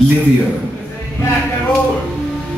Livia.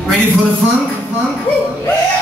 Ready for the funk? Funk?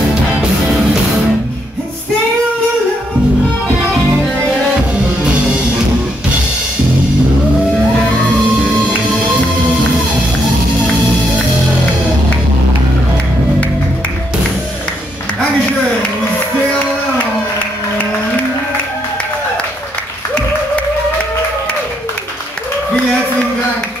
Vielen herzlichen Dank.